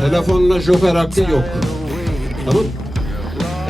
Telefonla şoför hakkı yok. Tamam?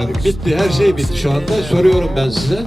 Yani bitti, her şey bitti şu anda. Soruyorum ben size.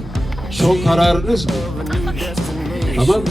Son kararınız mı? Tamam mı?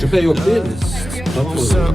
Şüphe yok değil mi? Tamam o zaman.